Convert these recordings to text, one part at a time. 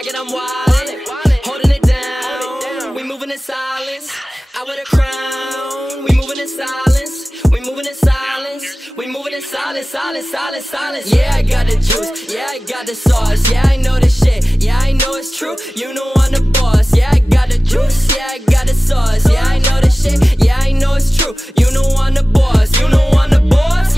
I'm wildin', holding it down. We moving in silence. I wear the crown. We moving in silence. We moving in silence. We moving in silence, silence, silence, silence. Yeah, I got the juice. Yeah, I got the sauce. Yeah, I know the shit. Yeah, I know it's true. You know I'm the boss.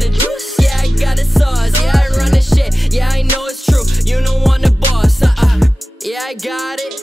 Got the juice. Yeah, I got the sauce. Yeah, I run this shit. Yeah, I know it's true. You know I'm the boss. Uh uh. Yeah, I got it.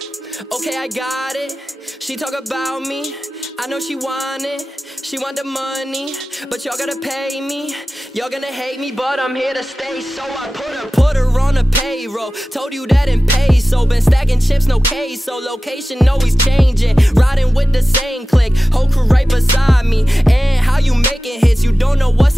Okay, I got it. She talk about me. I know she want it. She want the money, but y'all gotta pay me. Y'all gonna hate me, but I'm here to stay. So I put her, put her on a payroll. Told you that in pay, so been stacking chips, no case. So location always changing. Riding with the same click, whole crew right beside me. And how you making hits? You don't know what's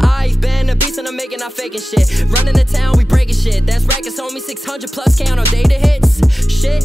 I've been a beast and I'm making, not faking shit. Running the town, we breaking shit. That's rackets, homie, 600 plus count on data hits. Shit,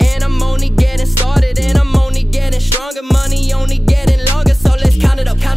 and I'm only getting started, and I'm only getting stronger. Money only getting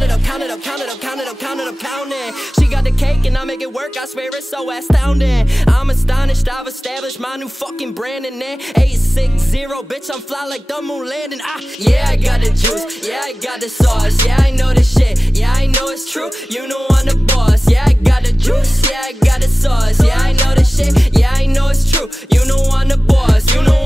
count it up, count it up, count it up, count it up, count it up, count it. She got the cake and I make it work, I swear it's so astounding. I'm astonished, I've established my new fucking brand in there. 860, bitch, I'm fly like the moon landing. Ah, yeah, I got the juice, yeah, I got the sauce, yeah, I know the shit, yeah, I know it's true. You know I'm the boss, yeah, I got the juice, yeah, I got the sauce, yeah, I know the shit, yeah, I know it's true. You know I'm the boss, you know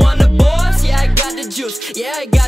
I'm the boss, yeah, I got the juice, yeah, I got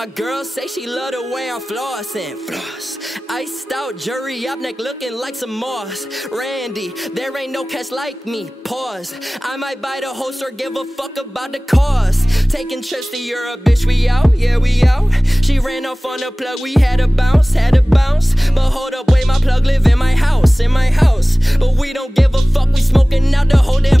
My girl say she love the way I'm flossing, floss. Iced out, jury up neck looking like some moss. Randy, there ain't no catch like me. Pause. I might buy the host or give a fuck about the cost. Taking trips to Europe, bitch, we out, yeah, we out. She ran off on the plug, we had to bounce, had to bounce. But hold up, wait, my plug live in my house, in my house. But we don't give a fuck, we smoking out the whole damn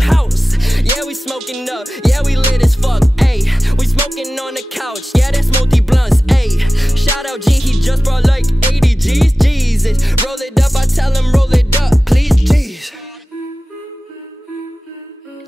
house. Yeah, we smoking up, yeah, we lit as fuck, ayy. We smoking on the couch, yeah, that's multi blunts, ayy. Shout out G, he just brought like 80 G's, Jesus. Roll it up, I tell him roll it up, please, jeez.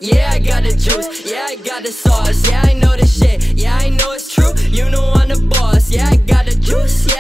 Yeah, I got the juice, yeah, I got the sauce, yeah, I know the shit, yeah, I know it's true, you know I'm the boss, yeah, I got the juice,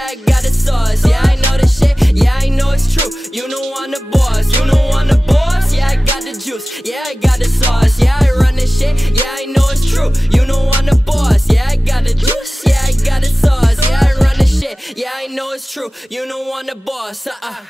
it's true, you don't want the boss, uh-uh.